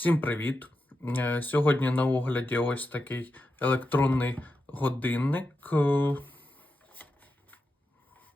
Всім привіт! Е, Сьогодні на огляді ось такий електронний годинник. Е,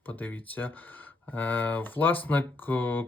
Подивіться. Е, Власник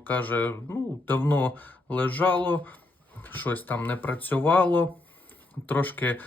каже, ну, давно лежало, щось там не працювало. Трошки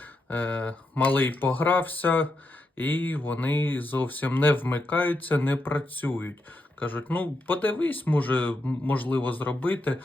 малий погрався, і вони зовсім не вмикаються, не працюють. Кажуть, ну подивись, може, можливо, зробити.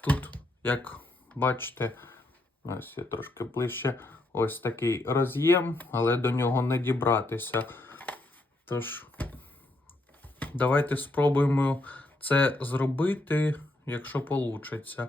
Тут, як бачите, ось я трошки ближче, ось такий роз'єм, але до нього не дібратися. Тож, давайте спробуємо це зробити, якщо вийде.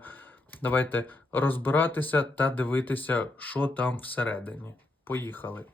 Давайте розбиратися та дивитися, що там всередині. Поїхали.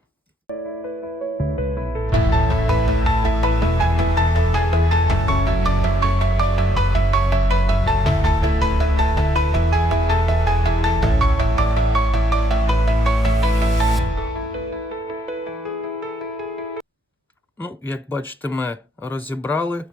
Як бачите, ми розібрали.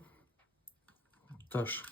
Тож,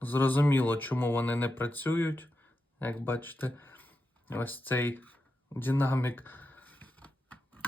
зрозуміло, чому вони не працюють. Як бачите, ось цей динамік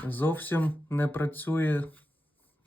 зовсім не працює.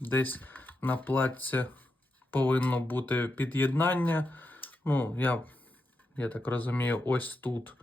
Десь на платці повинно бути під'єднання. Ну, я, я так розумію, ось тут.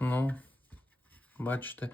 Ну, бачите,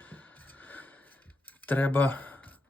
треба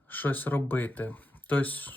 щось робити. Тось,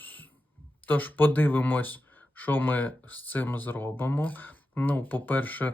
тож подивимось, що ми з цим зробимо. Ну, по-перше,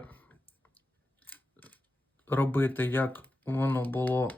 робити, як воно було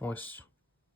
ось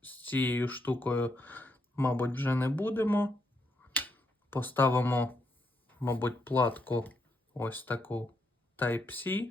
з цією штукою, мабуть, вже не будемо. Поставимо, мабуть, платку ось таку Type-C.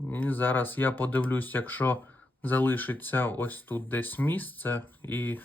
І зараз я подивлюсь, якщо залишиться ось тут десь місце, і,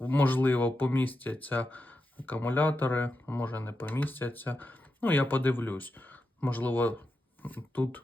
можливо, помістяться акумулятори, може не помістяться. Ну, я подивлюсь. Можливо, тут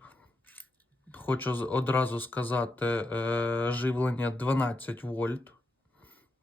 хочу одразу сказати е, живлення 12 вольт.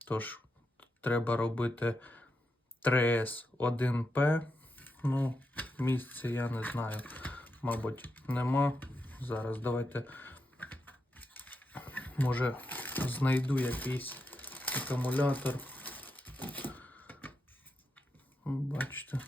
Тож треба робити 3S 1P. Ну, місця я не знаю. Мабуть, нема. Зараз давайте. Може, знайду якийсь акумулятор. Бачите.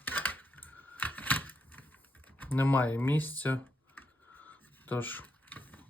Немає місця. Тож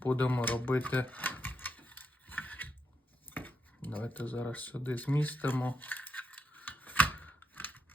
будемо робити. Давайте зараз сюди змістимо.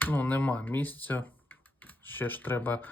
Ну, нема місця. Ще ж треба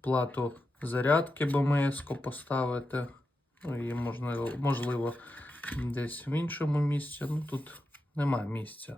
плату зарядки БМС поставити. Ну і можливо, можливо десь в іншому місці. Ну тут нема місця.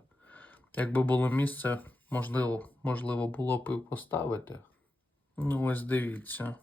Якби було місце, можливо, можливо було б і поставити. Ну, ось дивіться.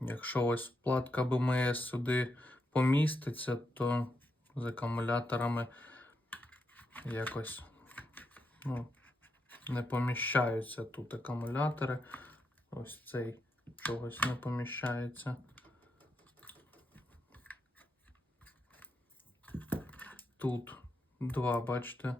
Якщо ось платка БМС сюди поміститься, то з акумуляторами якось ну, не поміщаються тут акумулятори. Ось цей чогось не поміщається. Тут два, бачите,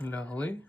лягли.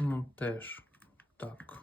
Ну, теж так.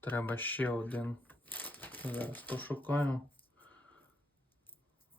Треба ще один. Зараз пошукаю.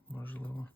Можливо.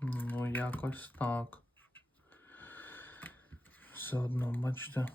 Ну, якось так. Все одно, бачите.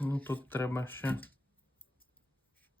Ну, тут треба ще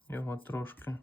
його трошки.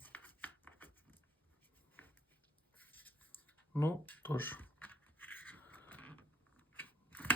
Ну, тож.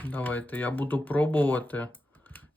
Давайте я буду пробувати.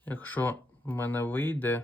Якщо в мене вийде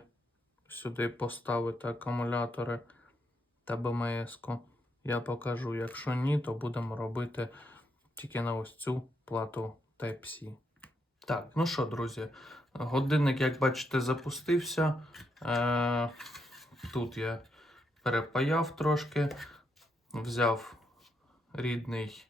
сюди поставити акумулятори та БМС-ку, я покажу. Якщо ні, то будемо робити тільки на ось цю плату Type-C. Так, ну що, друзі, годинник, як бачите, запустився. Е, тут я перепаяв трошки, взяв рідний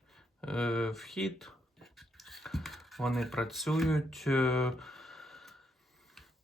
е, вхід. Вони працюють. Е,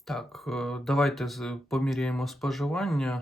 Так, давайте поміряємо споживання.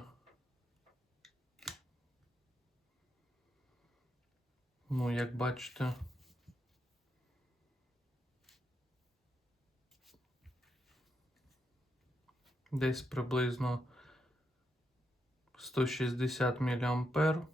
Ну, як бачите. Десь приблизно 160 мА.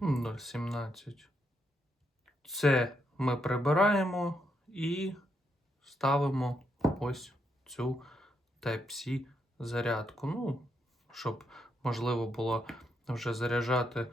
0,17. Це ми прибираємо і ставимо ось цю Type-C зарядку. Ну, щоб можливо було вже заряджати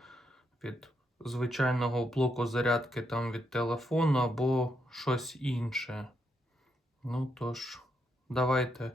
від звичайного блоку зарядки там від телефону або щось інше. Ну тож, давайте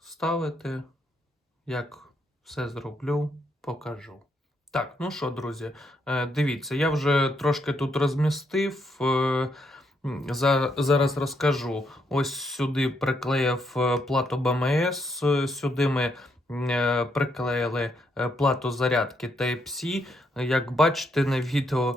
ставити. Як все зроблю, покажу. Так, ну що, друзі, е, дивіться, я вже трошки тут розмістив. е, Зараз розкажу. Ось сюди приклеїв е, плату БМС, сюди ми приклеїли плату зарядки Type-C. Як бачите на відео,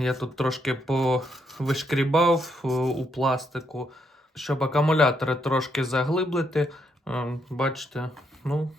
я тут трошки повишкрібав у пластику, щоб акумулятори трошки заглиблити. Е, Бачите, ну,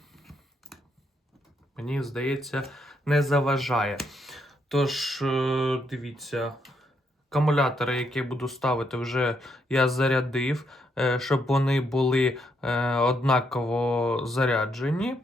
мені здається, не заважає. Тож, е, дивіться, акумулятори, які буду ставити, вже я зарядив, е, щоб вони були однаково заряджені.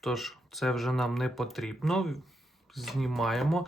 Tож, це вже нам не потрібно. Знімаємо.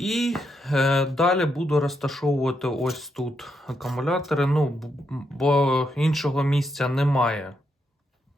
І е, далі буду розташовувати ось тут акумулятори. Ну, бо іншого місця немає.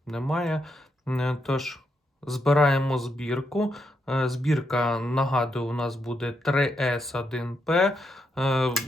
Немає. Е, Тож, збираємо збірку. Е, Збірка, нагадую, у нас буде 3S1P. Е,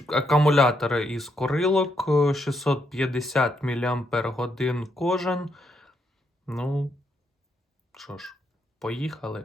Акумулятори із корилок е, 650 мАч кожен. Ну, що ж, поїхали.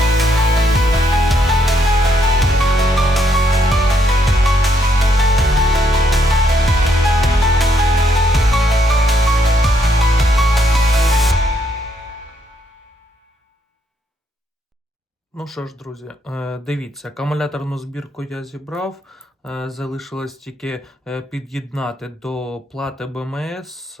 Ну що ж, друзі, е, дивіться, акумуляторну збірку я зібрав. е, Залишилось тільки е, під'єднати до плати БМС.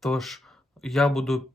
Тож я буду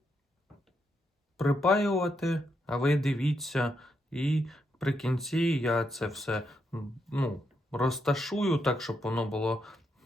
припаювати, а ви дивіться, і при кінці я це все ну, розташую так, щоб воно було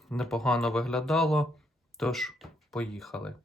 непогано виглядало. Тож, поїхали.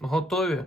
Готові?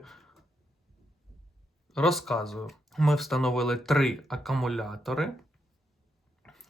Розказую. Ми встановили три акумулятори.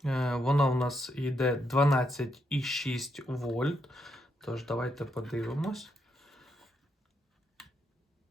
Е, Воно в нас йде 12,6 вольт. Тож, давайте подивимось.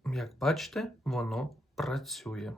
Як бачите, воно працює.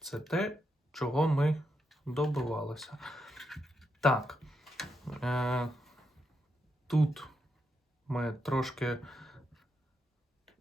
Це те, чого ми добивалися. Так. Е, тут ми трошки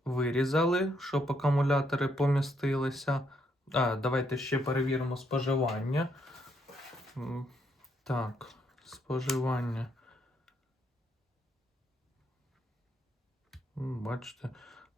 вирізали, щоб акумулятори помістилися. А, давайте ще перевіримо споживання. Так, споживання. Бачите,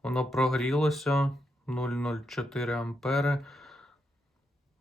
воно прогрілося 0,04 ампери.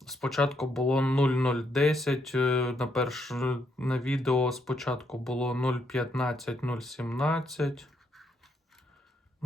Спочатку було 0,010, е, на перш... на відео спочатку було 0,15, 0,17.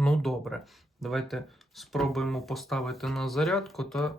Ну, добре. Давайте спробуємо поставити на зарядку та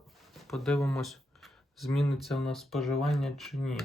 подивимось, зміниться у нас споживання чи ні.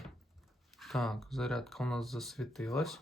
Так, зарядка у нас засвітилась.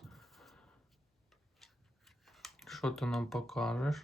Що ти нам покажеш?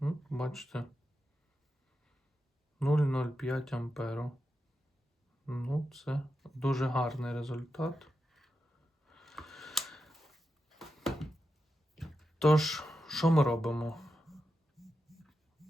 Ну, бачите. 0,05 амперу. Ну, це дуже гарний результат. Тож, що ми робимо?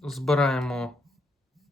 Збираємо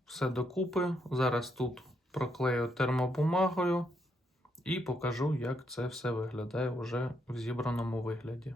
все докупи. Зараз тут проклею термобумагою і покажу, як це все виглядає вже в зібраному вигляді.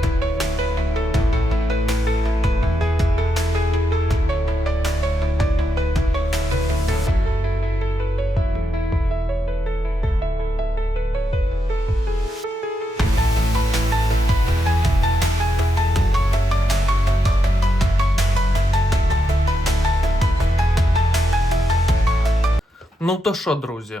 То що, друзі?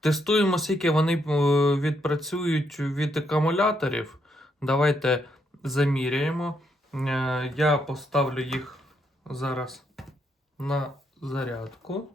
Тестуємо, скільки вони е, відпрацюють від акумуляторів. Давайте заміряємо. Е, Я поставлю їх зараз на зарядку.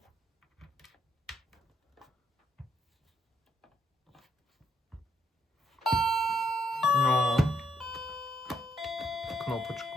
Кнопочку.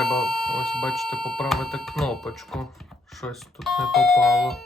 Треба, ось бачите, поправити кнопочку. Щось тут не попало.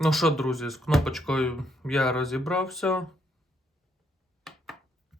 Ну що, друзі, з кнопочкою я розібрався.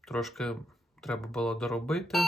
Трошки треба було доробити.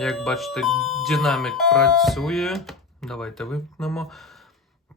Як бачите, динамік працює. Давайте вимкнемо.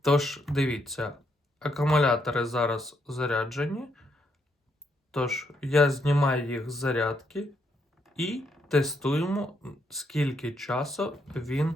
Тож, дивіться, акумулятори зараз заряджені. Тож, я знімаю їх з зарядки і тестуємо, скільки часу він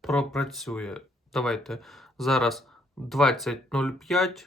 пропрацює. Давайте зараз 20.05.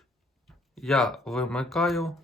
Я вимикаю,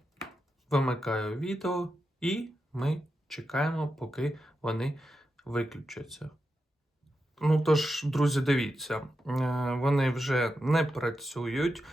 вимикаю відео, і ми чекаємо, поки вони виключаться. Ну тож, друзі, дивіться, е, вони вже не працюють.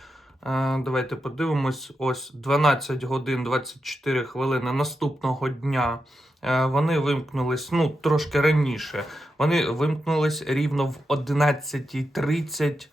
Е, Давайте подивимось. Ось 12 годин 24 хвилини наступного дня. е, Вони вимкнулись ну, трошки раніше. Вони вимкнулись рівно в 11.30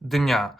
дня.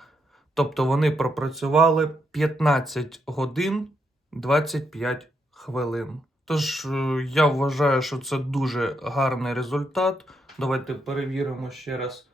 Тобто вони пропрацювали 15 годин 25 хвилин. Тож е, я вважаю, що це дуже гарний результат. Давайте перевіримо ще раз,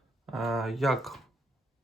як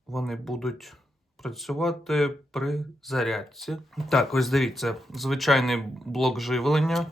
вони будуть працювати при зарядці. Так, ось дивіться, звичайний блок живлення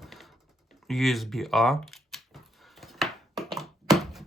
USB-A.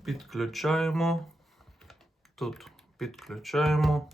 Підключаємо. Тут підключаємо.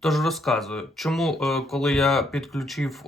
Тож розказую, чому, е, коли я підключив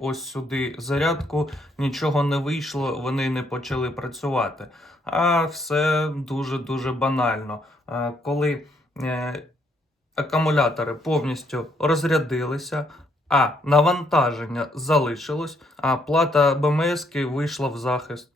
ось сюди зарядку, нічого не вийшло, вони не почали працювати. А все дуже-дуже банально. Е, Коли е, акумулятори повністю розрядилися, а навантаження залишилось, а плата БМС вийшла в захист.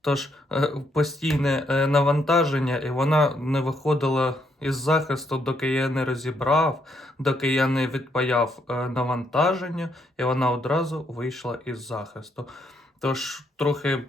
Тож е, постійне навантаження, і вона не виходила із захисту, доки я не розібрав, доки я не відпаяв навантаження, і вона одразу вийшла із захисту. Тож трохи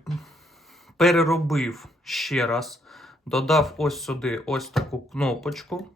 переробив ще раз, додав ось сюди ось таку кнопочку.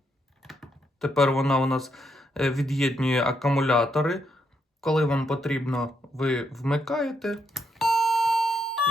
Тепер вона у нас е, від'єднує акумулятори. Коли вам потрібно, ви вмикаєте.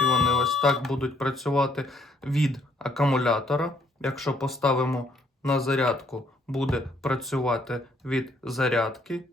І вони ось так будуть працювати від акумулятора. Якщо поставимо на зарядку, буде працювати від зарядки.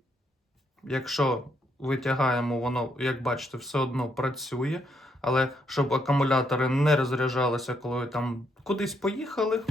Якщо витягаємо, воно, як бачите, все одно працює. Але щоб акумулятори не розряджалися, коли ви там кудись поїхали,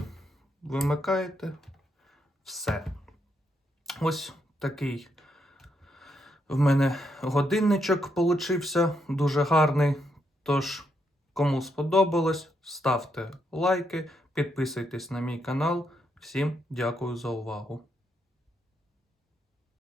вимикаєте все. Ось такий в мене годинничок получився, дуже гарний. Тож, кому сподобалось, ставте лайки, підписуйтесь на мій канал. Всім дякую за увагу.